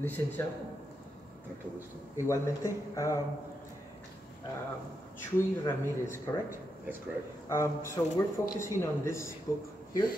Licenciado, gusto. igualmente. Um, um, Chuy Ramirez, correct? That's correct. Um, so we're focusing on this book here,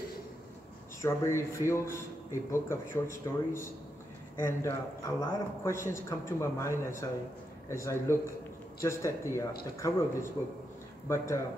Strawberry Fields, a book of short stories, and uh, a lot of questions come to my mind as I as I look just at the uh, the cover of this book. But uh,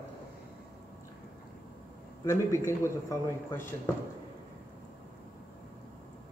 let me begin with the following question: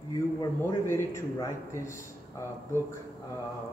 You were motivated to write this uh, book, uh,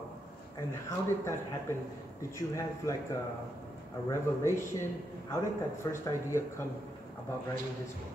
and how did that happen? Did you have like a a revelation? How did that first idea come about writing this book?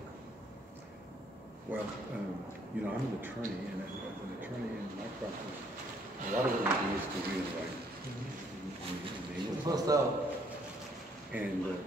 Well, um, you know, I'm an attorney, and as, as an attorney in my practice, a lot of what we do is to read and write. Mm-hmm. What's up? And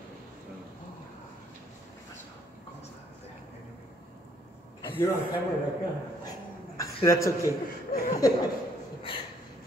You're on camera right now. That's okay.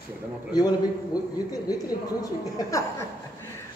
so, dame otra You want to be? You can. We can include you.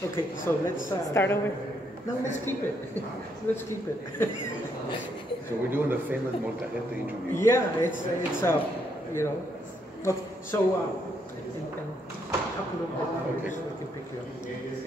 okay, so let's uh, Start over. No, let's keep it. let's keep it. So we're doing the famous Molcajete interview. yeah, it's it's uh, you know. Okay, so uh, and, and talk a little bit louder Okay. so we can pick you up.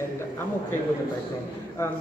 And I'm okay with the background. Um,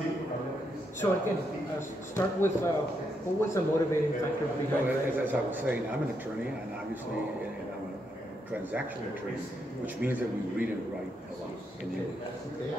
so again, uh, start with uh, what was the motivating factor behind as, it? as I was saying, I'm an attorney, and obviously, and I'm a transactional attorney, which means that we read and write a lot in English. Okay.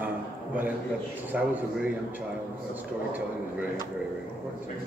Um, but, uh, but since I was a very young child, uh, storytelling was very, very, very important to me.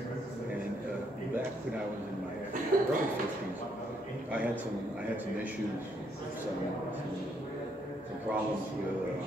And uh, back when I was in my early fifties, I had some, I had some issues, some, some, some problems with, uh,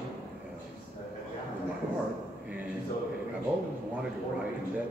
uh, with my heart, and I've always wanted to write, and that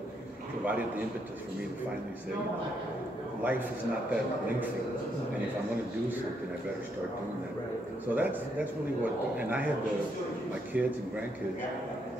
provided the impetus for me to finally say, you know, life is not that lengthy, and if I'm going to do something, I better start doing that. So that's that's really what, and I had the, my kids and grandkids,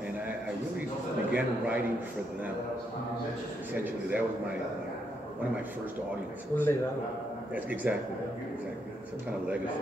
and I, I really began writing for them. Essentially, that was my, one of my first audiences. Exactly, exactly. Some kind of legacy.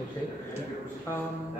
Okay. Um,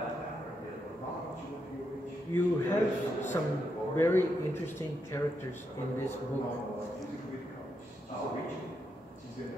you have some very interesting characters in this book.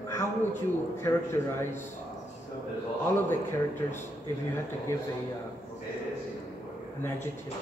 How would you characterize all of the characters if you had to give a uh, an adjective,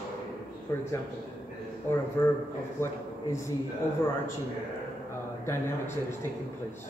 for example, or a verb of what is the overarching uh, dynamics that is taking place?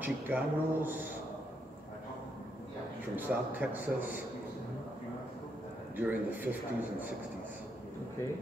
Chicanos from South Texas during the 50s and 60s. Okay.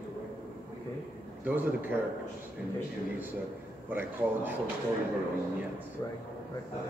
Okay. Those are the characters in, in these, uh, what I call short story or vignettes. Right, right.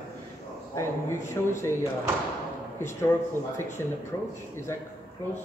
And you chose a uh, historical fiction approach. Is that close?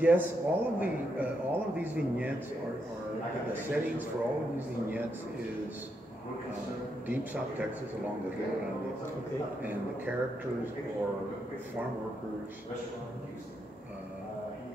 Yes, all of the uh, all of these vignettes are, are the settings for all of these vignettes is uh, deep South Texas along the Rio Grande, Okay. and the characters are farm workers,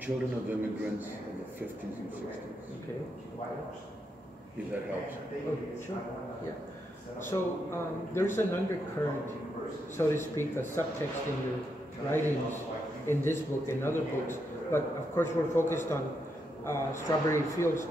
children of immigrants of the 50s and 60s. Okay. If that helps. Oh, sure. Yeah. So um, there's an undercurrent, so to speak, a subtext in your writings in this book and other books. But of course, we're focused on uh, Strawberry Fields.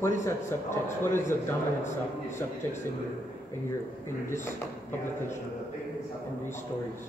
What is that subtext? What is the dominant sub subtext in your in your in this publication in these stories?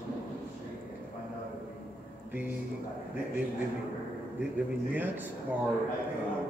The, the, the, the, the, the vignettes are, uh,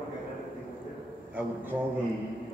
I would call them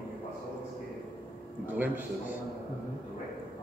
glimpses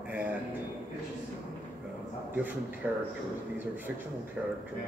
at uh, different characters. These are fictional characters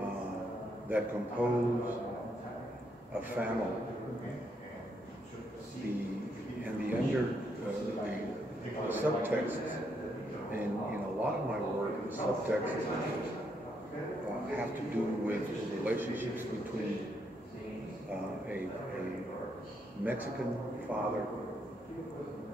uh, that compose a family. The, and the under, uh, the, the subtext in, in a lot of my work, the subtext uh, have to do with relationships between uh, a, a Mexican father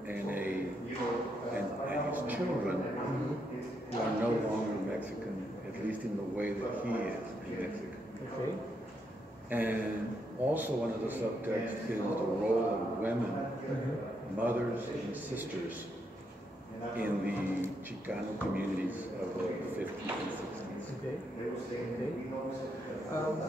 and a and, and his children who are no longer Mexican, at least in the way that he is Mexican. Okay. And also one of the subtexts is the role of women, mothers and sisters in the Chicano communities of the 50s and 60s. Okay. Okay. Um,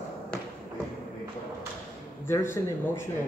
there's an emotional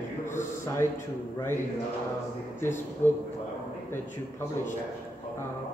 side to writing. Uh, this book that you published, uh,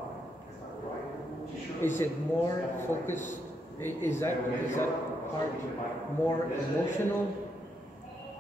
is it more focused? Is that is that part more emotional,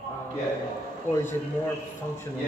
uh, or is it more functional?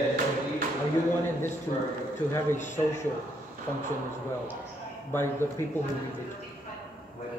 Are you wanting this to to have a social function as well by the people who read it?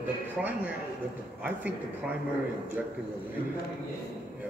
The primary, the, I think the primary objective of any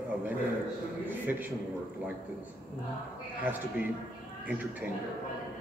of any fiction work like this has to be entertainment.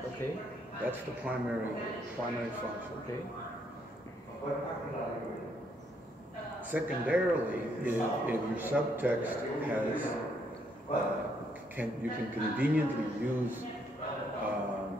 Okay. That's the primary primary function. Okay. Secondarily, if, if your subtext has uh, can you can conveniently use um,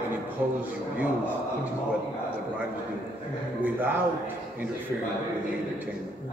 and impose your views, which is what, do, without interfering with the entertainment,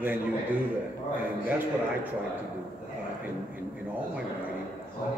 then you do that. And that's what I try to do uh, in, in, in all my writing. Uh,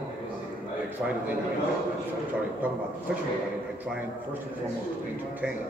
I try to, I'm sorry, talking about the fiction writing, I try and first and foremost to entertain,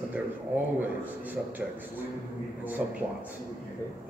but there's always subtexts and subplots.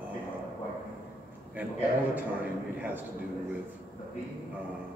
Uh, and all the time it has to do with um,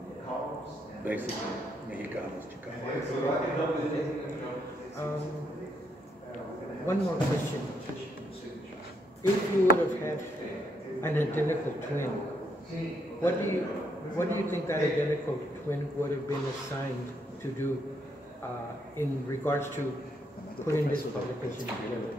basically Mexicanos, Chicanos. Um, one more question. If you would have had an identical twin, what do you what do you think that identical twin would have been assigned to do uh, in regards to putting this publication together?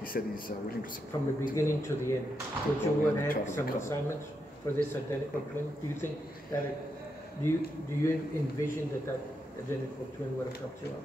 He said he's uh, willing to From the beginning to the end, would you would have some assignments for this identical twin? Do you think that it, do you do you envision that that identical twin would have helped you out?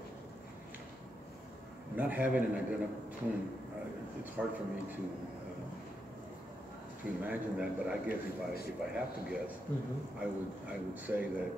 Not having an identical twin, uh, it's hard for me to uh, to imagine that. But I guess if I if I have to guess, Mm-hmm. I would I would say that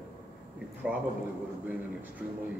it probably would have been an extremely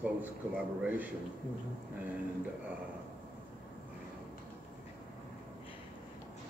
close collaboration, Mm-hmm. and uh,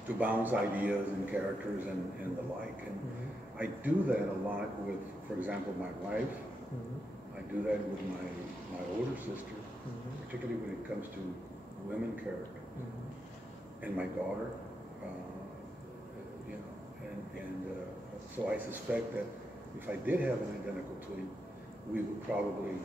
to bounce ideas and characters and, and the like. And Mm-hmm. I do that a lot with, for example, my wife. Mm-hmm. I do that with my my older sister, Mhm. particularly when it comes to women character, Mm-hmm. and my daughter. Uh, you know, and and uh, so I suspect that if I did have an identical twin, we would probably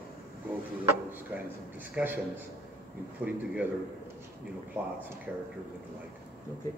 go through those kinds of discussions in putting together, you know, plots and characters and the like. Okay.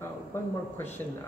Uh, one more question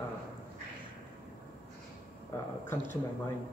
uh, to my mind,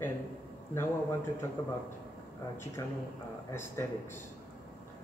and now I want to talk about uh, Chicano uh, aesthetics.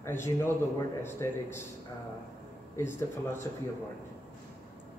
As you know, the word aesthetics uh, is the philosophy of art,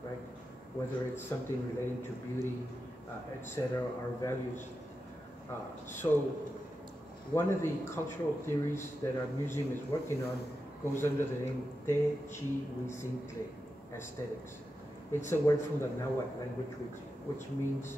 right? Whether it's something relating to beauty, uh, etc., or values. Uh, so, one of the cultural theories that our museum is working on goes under the name Te Chi Huizincle aesthetics. It's a word from the Nahuatl language which, which means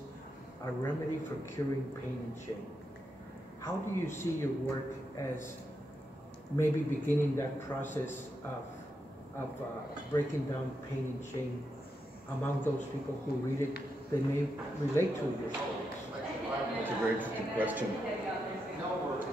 a remedy for curing pain and shame. How do you see your work as maybe beginning that process of, of uh, breaking down pain and shame among those people who read it? They may relate to your stories. It's a very interesting question.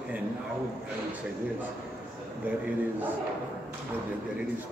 And I would, I would say this, that it is, that, that- that it is,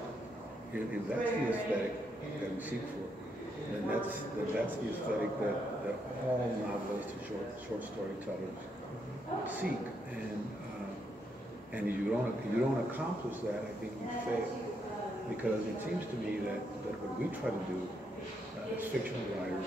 if that's the aesthetic that we seek for, And that's, that that's the aesthetic that, that all novelists and short, short storytellers seek. And, uh, and if you don't, you don't accomplish that, I think you fail. Because it seems to me that, that what we try to do uh, as fictional writers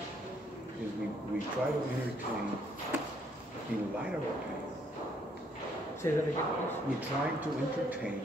is we, we try to entertain in light of our pain. Say that again. We try to entertain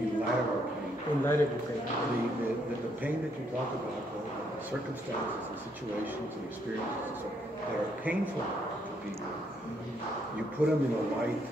in light of our pain. In light of your pain. The, the, the, the pain that you talk about, the, the circumstances, the situations and experiences and so, that are painful to people, you put them in a light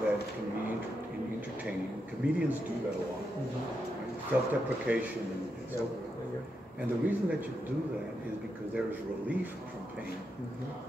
that can be enter, in- entertaining. Comedians do that a lot. Mm-hmm. right? Self-deprecation and, and so forth. And the reason that you do that is because there is relief from pain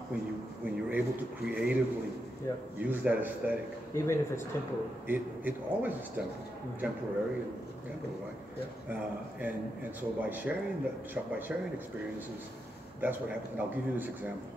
when you when you're able to creatively Yeah. use that aesthetic. Even if it's temporary. It it always is temporary, temporary and temporary, right? Yeah. Uh, and and so by sharing the by sharing experiences, that's what happens. And I'll give you this example.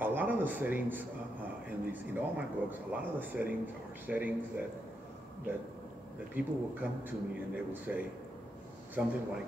A lot of the settings uh, uh, in these in all my books, a lot of the settings are settings that that that people will come to me and they will say something like,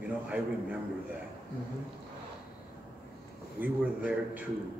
you know, I remember that. Mhm. We were there too,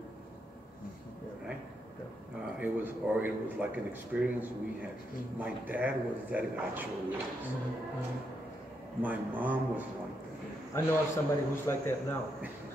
Yeah. right? Yeah. Uh, it was, or it was like an experience we had. Mhm. My dad was that actual witness. Mhm, mhm. My mom was like that. I know of somebody who's like that now.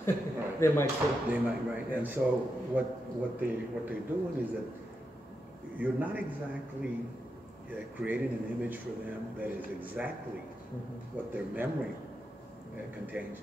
Right. They might say. They might, right? And so what, what they, what they're doing is that you're not exactly uh, creating an image for them that is exactly Mhm. what their memory uh, contains,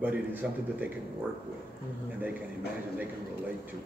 but it is something that they can work with Mhm. and they can imagine, they can relate to.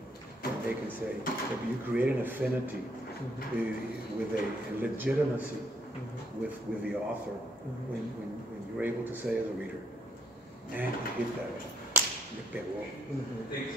And they can say, if you create an affinity uh, with a legitimacy Mhm. with, with the author, when, when, when you're able to say as a reader, man, you hit that one, you pegó.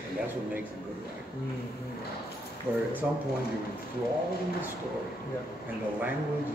And that's what makes a good writer. Where at some point you're enthralled in the story, Yeah. and the language,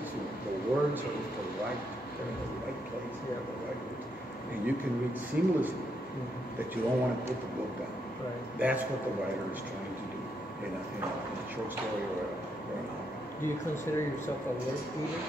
the words are at the right, they're in the right place, they're the right place. And you can read seamlessly Mhm. that you don't want to put the book down. Right. That's what the writer is trying to do in a, in a, in a short story or a, or a novel. Do you consider yourself a word eater?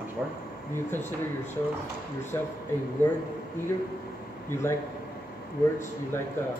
I'm sorry? Do you consider yourself yourself a word eater? You like words? You like uh,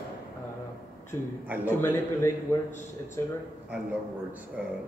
to I to manipulate words, etc. I love words. Uh,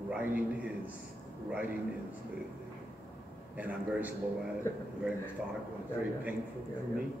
writing is writing is, uh, and I'm very slow at it, very methodical. It's very Yeah, yeah. painful Yeah, for yeah. me,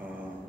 um,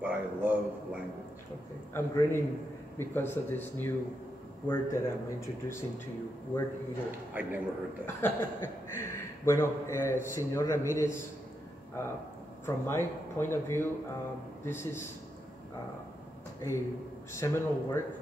but I love language. Okay. I'm grinning because of this new word that I'm introducing to you, word eater. I'd never heard that. Bueno, eh, señor Ramírez, uh, from my point of view, um, this is uh, a seminal work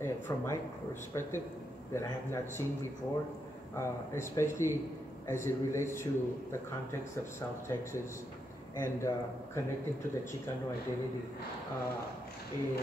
uh, from my perspective that I have not seen before, uh, especially as it relates to the context of South Texas and uh, connecting to the Chicano identity uh, eh,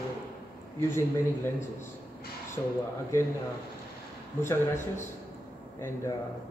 using many lenses. So uh, again, uh, muchas gracias and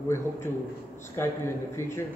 we hope to Skype you in the future.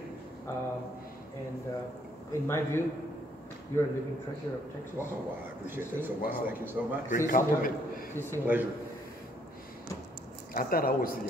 And in my view, you're a living treasure of Texas. Wow, wow, I appreciate that so much. Wow. Thank you so much. Great compliment. Pleasure. I thought I was the